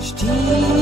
Steal.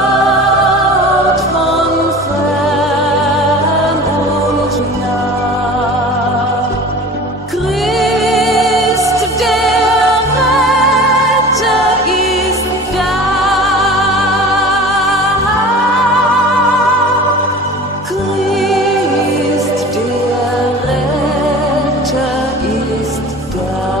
God.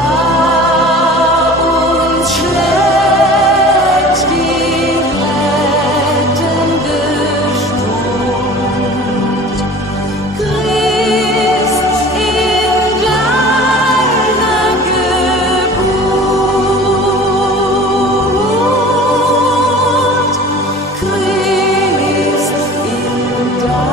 Oh.